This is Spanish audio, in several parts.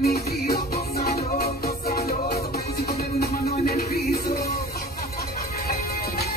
mi tío, gózalo, gózalo, y poner una mano en el piso.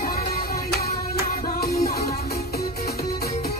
Para bailar la banda,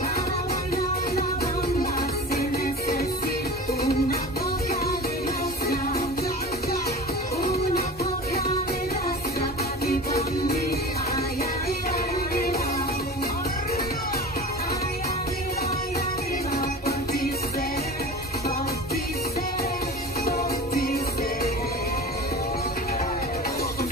para bailar la banda, se necesita una poca de gracia, una poca de gracia, para ti, para mí, ay, ay, ay.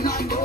tonight.